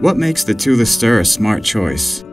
What makes the Thule Stir a smart choice?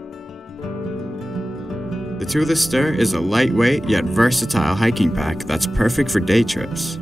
The Thule Stir is a lightweight yet versatile hiking pack that's perfect for day trips.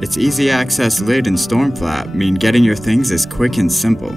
Its easy access lid and storm flap mean getting your things is quick and simple.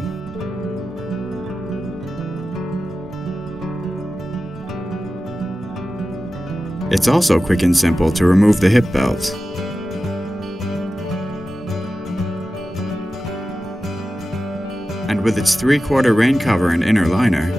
It's also quick and simple to remove the hip belt. And with its 3 quarter rain cover and inner liner,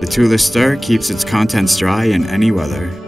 the Thule Stir keeps its contents dry in any weather.